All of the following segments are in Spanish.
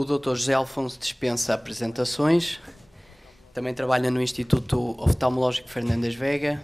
o Dr. José Alfonso dispensa apresentações. Também trabalha no Instituto Oftalmológico Fernandes Vega.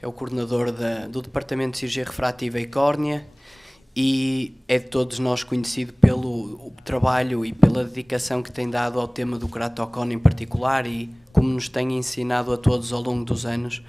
É o coordenador do Departamento de Cirurgia Refrativa e Córnea e é de todos nós conhecido pelo trabalho e pela dedicação que tem dado ao tema do keratocono em particular e como nos tem ensinado a todos ao longo dos anos.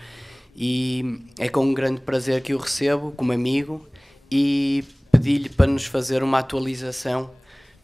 E é com um grande prazer que o recebo como amigo e pedi-lhe para nos fazer uma atualização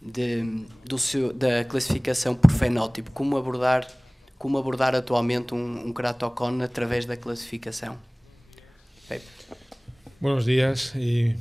de, do seu, da classificação por fenótipo, como abordar, como abordar atualmente um, um keratocono através da classificação. Pepe. Buenos días y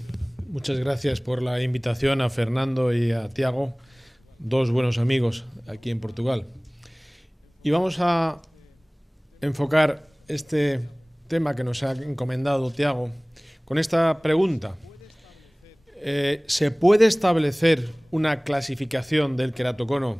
muchas gracias por la invitación a Fernando y a Tiago, dos buenos amigos aquí en Portugal. Y vamos a enfocar este tema que nos ha encomendado Tiago con esta pregunta. Eh, ¿Se puede establecer una clasificación del queratocono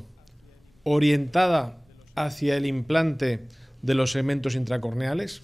orientada hacia el implante de los segmentos intracorneales?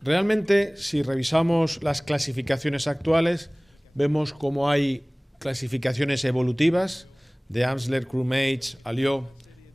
Realmente, si revisamos las clasificaciones actuales, vemos cómo hay clasificaciones evolutivas de Amsler, Crumage, Aliot,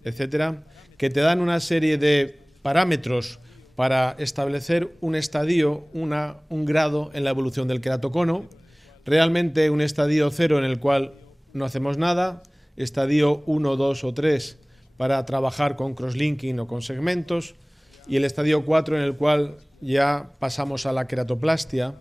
etcétera, que te dan una serie de parámetros para establecer un estadio, un grado en la evolución del queratocono. Realmente un estadio cero en el cual no hacemos nada, estadio 1, 2 o 3 para trabajar con crosslinking o con segmentos, y el estadio 4 en el cual ya pasamos a la queratoplastia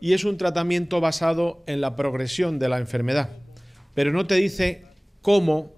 y es un tratamiento basado en la progresión de la enfermedad, pero no te dice cómo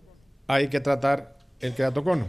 hay que tratar el queratocono.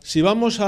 Si vamos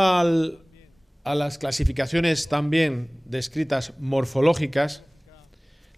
a las clasificaciones también descritas morfológicas,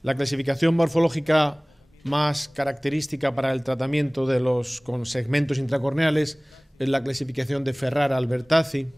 la clasificación morfológica más característica para el tratamiento de los con segmentos intracorneales es la clasificación de Ferrara-Albertazzi,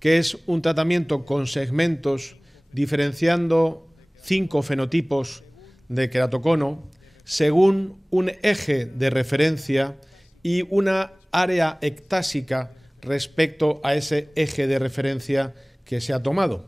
que es un tratamiento con segmentos diferenciando cinco fenotipos de queratocono según un eje de referencia y una área ectásica respecto a ese eje de referencia que se ha tomado.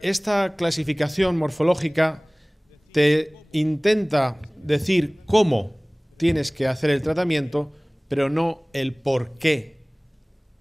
Esta clasificación morfológica te intenta decir cómo tienes que hacer el tratamiento, pero no el por qué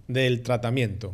del tratamiento.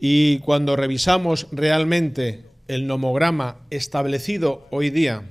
Y cuando revisamos realmente el nomograma establecido hoy día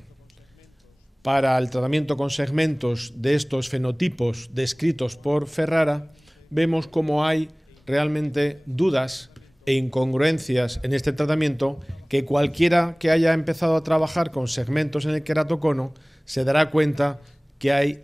para el tratamiento con segmentos de estos fenotipos descritos por Ferrara, vemos cómo hay realmente dudas e incongruencias en este tratamiento que cualquiera que haya empezado a trabajar con segmentos en el queratocono se dará cuenta que hay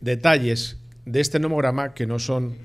detalles de este nomograma que no son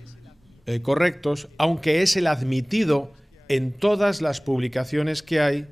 eh, correctos, aunque es el admitido en todas las publicaciones que hay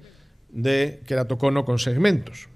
de queratocono con segmentos.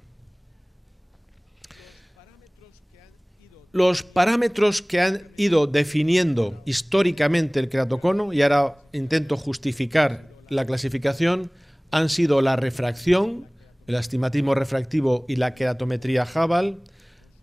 Los parámetros que han ido definiendo históricamente el queratocono, y ahora intento justificar la clasificación, han sido la refracción, el astigmatismo refractivo y la queratometría Hubble,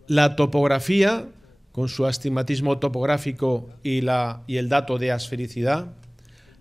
la topografía, con su astigmatismo topográfico y, el dato de asfericidad,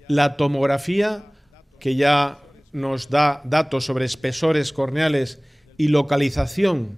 la tomografía, que ya nos da datos sobre espesores corneales y localización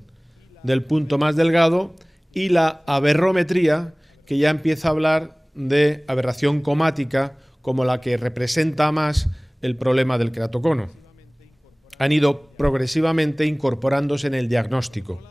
del punto más delgado, y la aberrometría, que ya empieza a hablar de aberración comática como la que representa más el problema del queratocono. Han ido progresivamente incorporándose en el diagnóstico.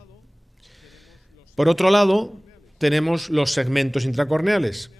Por otro lado, tenemos los segmentos intracorneales.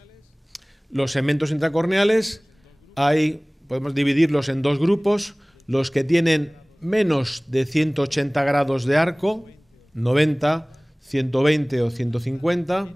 Los segmentos intracorneales hay, podemos dividirlos en dos grupos, los que tienen menos de 180 grados de arco, 90, 120 o 150,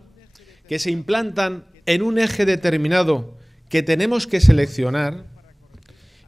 que se implantan en un eje determinado que tenemos que seleccionar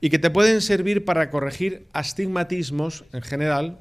y que te pueden servir para corregir astigmatismos en general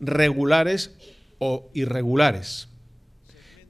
regulares o irregulares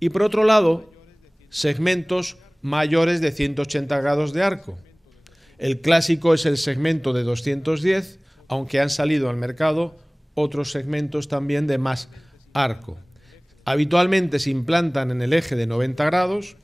y por otro lado, segmentos mayores de 180 grados de arco. El clásico es el segmento de 210, aunque han salido al mercado otros segmentos también de más arco. Habitualmente se implantan en el eje de 90 grados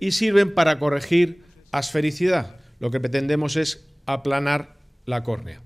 y sirven para corregir asfericidad. Lo que pretendemos es aplanar la córnea.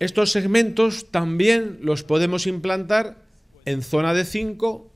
Estos segmentos también los podemos implantar en zona de 5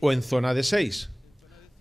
o en zona de 6.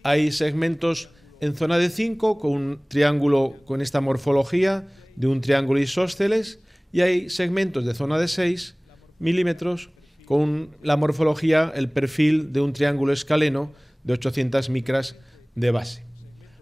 Hay segmentos en zona de 5 con un triángulo con esta morfología de un triángulo isósceles y hay segmentos de zona de 6 milímetros con la morfología, el perfil de un triángulo escaleno de 800 micras de base.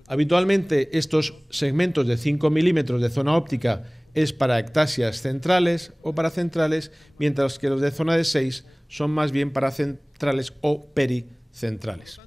Habitualmente estos segmentos de 5 milímetros de zona óptica es para ectasias centrales o para centrales, mientras que los de zona de 6 son más bien para centrales o pericentrales.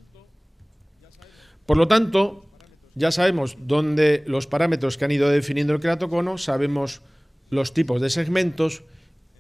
Por lo tanto, ya sabemos dónde los parámetros que han ido definiendo el queratocono, sabemos los tipos de segmentos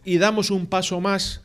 y damos un paso más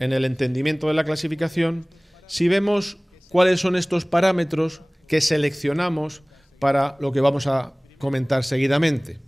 en el entendimiento de la clasificación si vemos cuáles son estos parámetros que seleccionamos para lo que vamos a comentar seguidamente.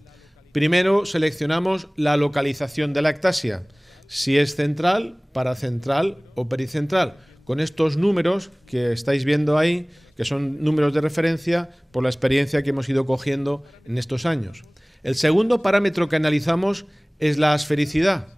Primero seleccionamos la localización de la ectasia, si es central, paracentral o pericentral, con estos números que estáis viendo ahí, que son números de referencia por la experiencia que hemos ido cogiendo en estos años. El segundo parámetro que analizamos es la asfericidad.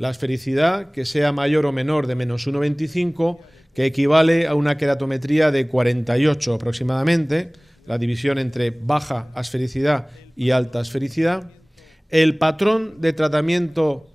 La asfericidad que sea mayor o menor de menos 1,25, que equivale a una queratometría de 48 aproximadamente, la división entre baja asfericidad y alta asfericidad, el patrón de tratamiento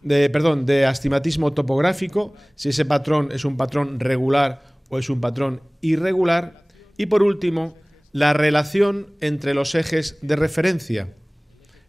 de, perdón, de astigmatismo topográfico, si ese patrón es un patrón regular o es un patrón irregular, y por último, la relación entre los ejes de referencia,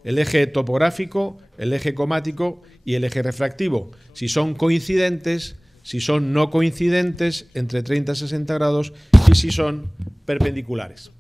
el eje topográfico, el eje comático y el eje refractivo, si son coincidentes, si son no coincidentes entre 30 y 60 grados y si son perpendiculares.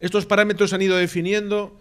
Estos parámetros han ido definiendo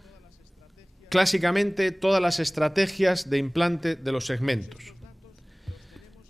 clásicamente todas las estrategias de implante de los segmentos.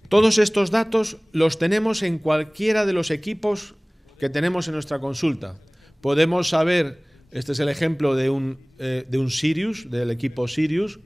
Todos estos datos los tenemos en cualquiera de los equipos que tenemos en nuestra consulta. Podemos saber, este es el ejemplo de un, eh, de un Sirius, del equipo Sirius,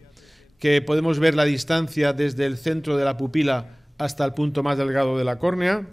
que podemos ver la distancia desde el centro de la pupila hasta el punto más delgado de la córnea.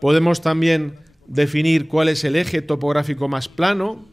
Podemos también definir cuál es el eje topográfico más plano,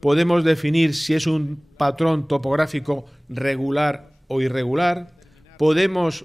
podemos definir si es un patrón topográfico regular o irregular, podemos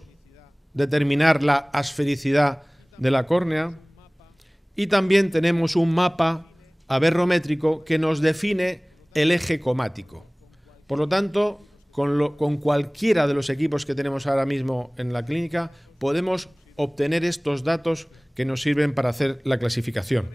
determinar la asfericidad de la córnea. Y también tenemos un mapa aberrométrico que nos define el eje comático. Por lo tanto, con, con cualquiera de los equipos que tenemos ahora mismo en la clínica, podemos obtener estos datos que nos sirven para hacer la clasificación.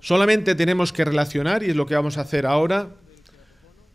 Solamente tenemos que relacionar, y es lo que vamos a hacer ahora,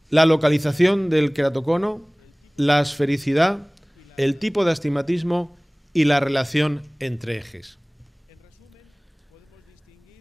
la localización del queratocono, la esfericidad, el tipo de astigmatismo y la relación entre ejes.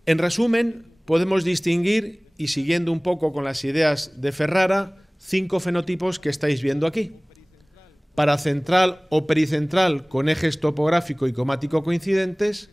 En resumen, podemos distinguir, y siguiendo un poco con las ideas de Ferrara, cinco fenotipos que estáis viendo aquí. Paracentral o pericentral con ejes topográfico y comático coincidentes,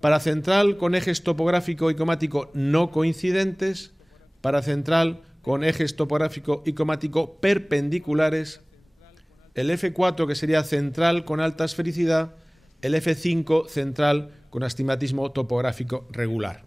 para central con ejes topográfico y comático no coincidentes, para central con ejes topográfico y comático perpendiculares, el F4 que sería central con alta esfericidad, el F5 central con astigmatismo topográfico regular.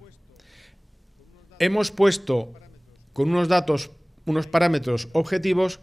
Hemos puesto con unos datos, unos parámetros objetivos,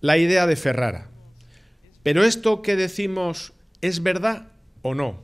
la idea de Ferrara. Pero esto que decimos es verdad o no?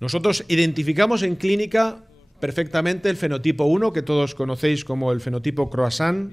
Nosotros identificamos en clínica perfectamente el fenotipo 1, que todos conocéis como el fenotipo croissant.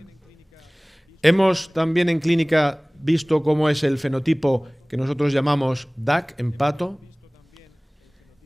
Hemos también en clínica visto cómo es el fenotipo que nosotros llamamos DAC, en pato.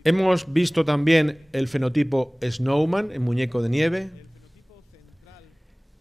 Hemos visto también el fenotipo Snowman, en muñeco de nieve.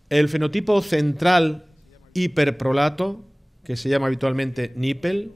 El fenotipo central hiperprolato, que se llama habitualmente Nippel.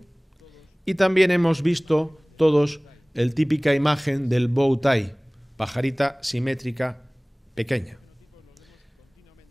Y también hemos visto todos el típica imagen del bow tie, pajarita simétrica pequeña.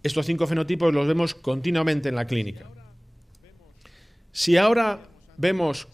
Estos cinco fenotipos los vemos continuamente en la clínica. Si ahora vemos,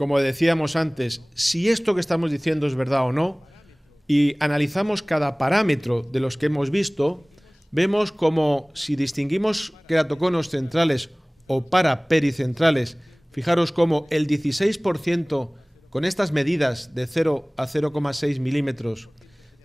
como decíamos antes, si esto que estamos diciendo es verdad o no, y analizamos cada parámetro de los que hemos visto, vemos como si distinguimos queratoconos centrales o parapericentrales, fijaros como el 16% con estas medidas de 0 a 0,6 milímetros,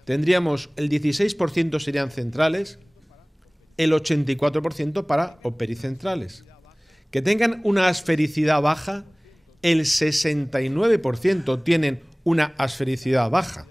tendríamos el 16% serían centrales, el 84% para o pericentrales. Que tengan una asfericidad baja, el 69% tienen una asfericidad baja.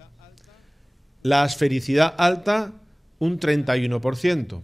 La asfericidad alta, un 31%.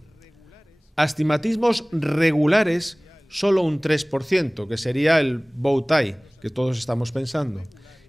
Astigmatismos regulares, solo un 3%, que sería el bow tie, que todos estamos pensando.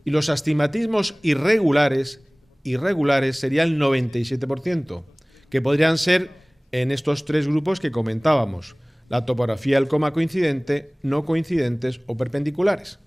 Y los astigmatismos irregulares, irregulares sería el 97%, que podrían ser en estos tres grupos que comentábamos, la topografía del coma coincidente, no coincidentes o perpendiculares.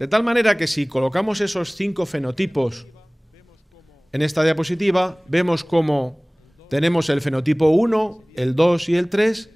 De tal manera que si colocamos esos cinco fenotipos en esta diapositiva, vemos cómo tenemos el fenotipo 1, el 2 y el 3,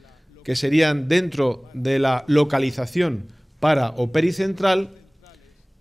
que serían dentro de la localización para o pericentral,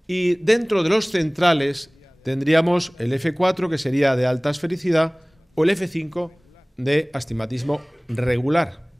y dentro de los centrales tendríamos el F4, que sería de alta esfericidad, o el F5 de astigmatismo regular.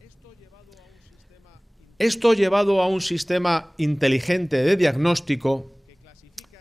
Esto llevado a un sistema inteligente de diagnóstico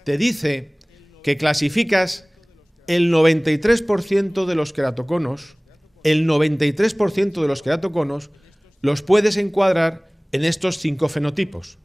te dice que clasificas el 93% de los queratoconos, el 93% de los queratoconos los puedes encuadrar en estos cinco fenotipos.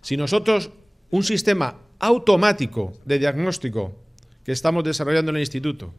Si nosotros, un sistema automático de diagnóstico que estamos desarrollando en el instituto,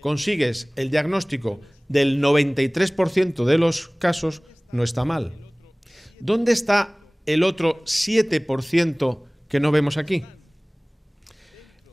consigues el diagnóstico del 93% de los casos, no está mal. ¿Dónde está el otro 7% que no vemos aquí?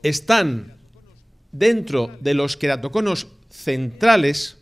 Están dentro de los queratoconos centrales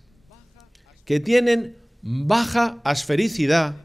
que tienen baja asfericidad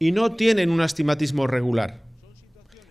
y no tienen un astigmatismo regular.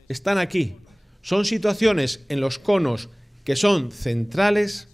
Están aquí. Son situaciones en los conos que son centrales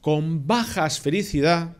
con baja asfericidad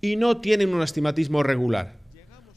y no tienen un astigmatismo regular.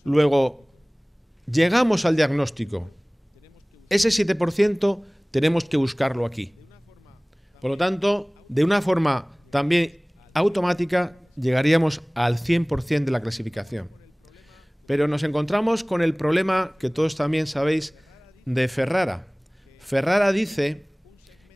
Luego, llegamos al diagnóstico. Ese 7% tenemos que buscarlo aquí. Por lo tanto, de una forma también automática, llegaríamos al 100% de la clasificación. Pero nos encontramos con el problema que todos también sabéis de Ferrara. Ferrara dice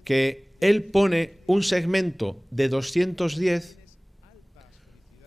que él pone un segmento de 210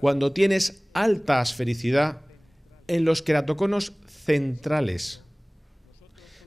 cuando tienes alta asfericidad en los queratoconos centrales.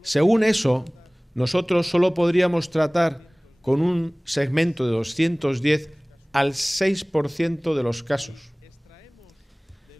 Según eso, nosotros solo podríamos tratar con un segmento de 210 al 6% de los casos.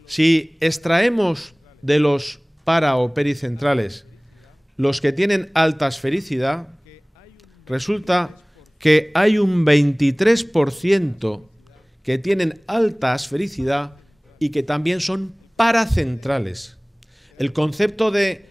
Si extraemos de los para o pericentrales los que tienen alta esfericidad, resulta que hay un 23% que tienen alta esfericidad y que también son paracentrales. El concepto de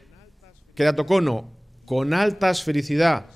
queratocono con alta esfericidad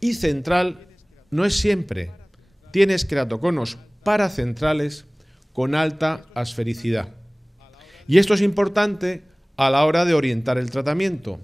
y central no es siempre. Tienes queratoconos paracentrales con alta asfericidad. Y esto es importante a la hora de orientar el tratamiento.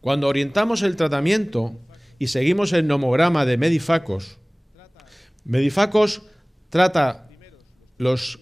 Cuando orientamos el tratamiento y seguimos el nomograma de Medifacos, Medifacos trata los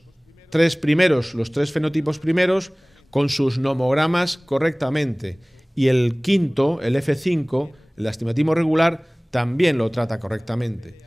tres primeros, los tres fenotipos primeros, con sus nomogramas correctamente. Y el quinto, el F5, el astigmatismo regular, también lo trata correctamente.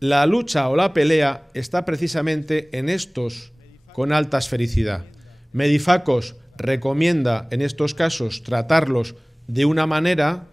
La lucha o la pelea está precisamente en estos con alta esfericidad. Medifacos recomienda en estos casos tratarlos de una manera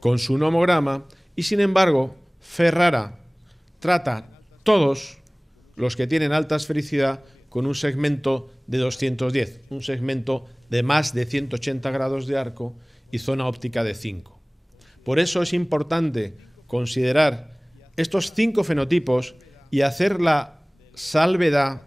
con su nomograma y sin embargo Ferrara trata todos los que tienen alta esfericidad con un segmento de 210, un segmento de más de 180 grados de arco y zona óptica de 5. Por eso es importante considerar estos cinco fenotipos y hacer la salvedad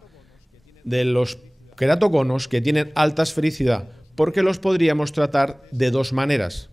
de los queratoconos que tienen alta esfericidad, porque los podríamos tratar de dos maneras.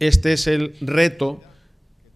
Este es el reto,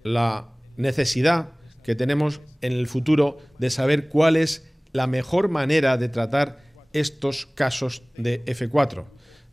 la necesidad que tenemos en el futuro de saber cuál es la mejor manera de tratar estos casos de F4.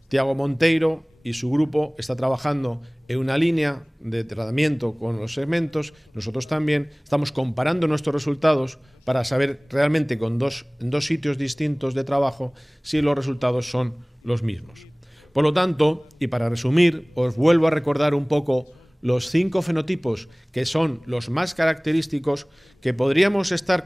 Tiago Monteiro y su grupo está trabajando en una línea de tratamiento con los segmentos. Nosotros también estamos comparando nuestros resultados para saber realmente con dos, dos sitios distintos de trabajo si los resultados son los mismos. Por lo tanto, y para resumir, os vuelvo a recordar un poco los cinco fenotipos que son los más característicos, que podríamos estar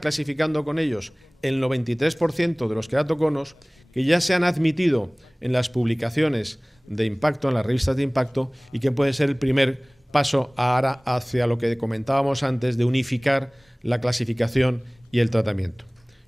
clasificando con ellos el 93% de los queratoconos, que ya se han admitido en las publicaciones de impacto, en las revistas de impacto, y que puede ser el primer paso ahora hacia lo que comentábamos antes de unificar la clasificación y el tratamiento.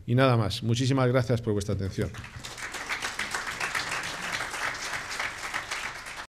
Y nada más. Muchísimas gracias por vuestra atención.